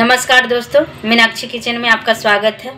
नमस्कार दोस्तों, मीनाक्षी किचन में आपका स्वागत है।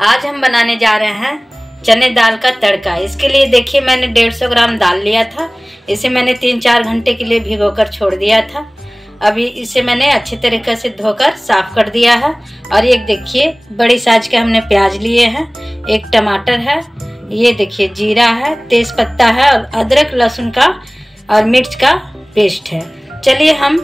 आज हम बनाने जा रहे हैं चने दाल का तड़का। इसके लिए देखिए, मैंने 150 ग्राम दाल लिया था। इसे मैंने तीन चार घंटे के लिए भिगोकर छोड़ दिया था। अभी इसे मैंने अच्छे तरीके से धोकर साफ़ कर दिया है। और एक देखिए, बड़ी साइज़ के हमने प्याज लिए हैं। एक टमाटर है, ये देखिए जीरा है, तेज पत्ता है और अदरक, लहसुन का और मिर्च का पेस्ट है। चलिए हम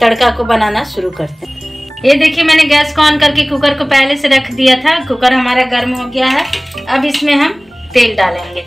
तड़का को बनाना शुरू करते हैं। ये देखिए, मैंने गैस को ऑन करके कुकर को पहले से रख दिया था। कुकर हमारा गर्म हो गया है। अब इसमें हम तेल डालेंगे।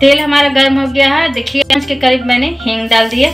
तेल हमारा गर्म हो गया है। देखिए के करीब मैंने हींग डाल दिया।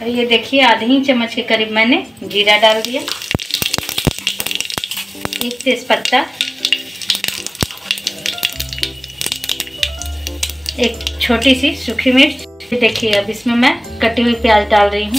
और ये देखिए, आधे चम्मच के करीब मैंने जीरा डाल दिया। एक तेज पत्ता एक छोटी सी सूखी मिर्च। देखिए, अब इसमें मैं कटी हुई प्याज डाल रही हूँ।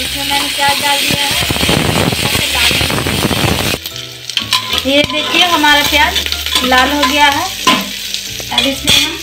इसमें मैंने प्याज डाल दिया है। ये देखिए, हमारा प्याज लाल हो गया है। अब इसमें हम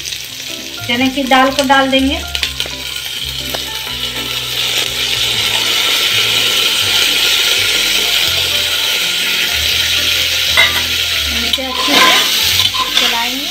चने की दाल को डाल देंगे। इसे अच्छे से चलाएँगे।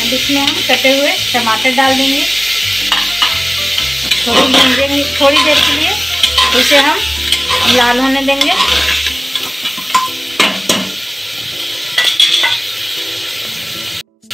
अब इसमें हम कटे हुए टमाटर डाल देंगे। थोड़ी भूंजेंगे थोड़ी देर के लिए उसे हम लाल होने देंगे।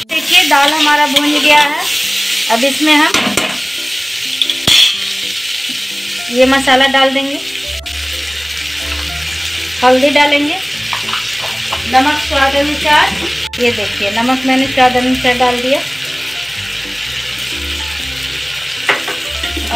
देखिए, दाल हमारा भून गया है। अब इसमें हम ये मसाला डाल देंगे। हल्दी डालेंगे। नमक स्वाद अनुसार। ये देखिए, नमक मैंने स्वाद अनुसार डाल दिया।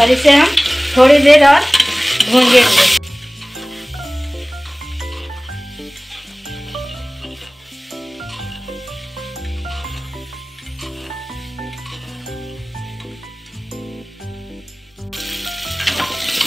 और इसे हम थोड़ी देर और भूंजेंगे।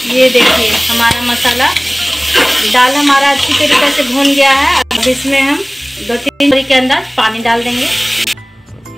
ये देखिए, हमारा मसाला दाल हमारा अच्छी तरीके से भून गया है। अब इसमें हम दो तीन के अंदर पानी डाल देंगे।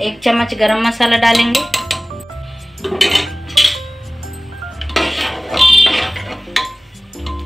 एक चम्मच गरम मसाला डालेंगे।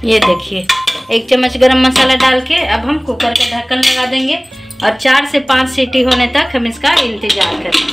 ये देखिए, एक चम्मच गरम मसाला डाल के अब हम कुकर का ढक्कन लगा देंगे और चार से पाँच सीटी होने तक हम इसका इंतज़ार करेंगे।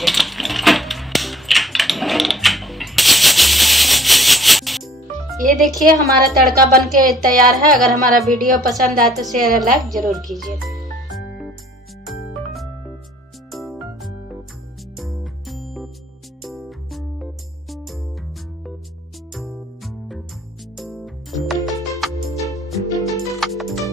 ये देखिए, हमारा तड़का बन के तैयार है। अगर हमारा वीडियो पसंद आए तो शेयर लाइक ज़रूर कीजिए।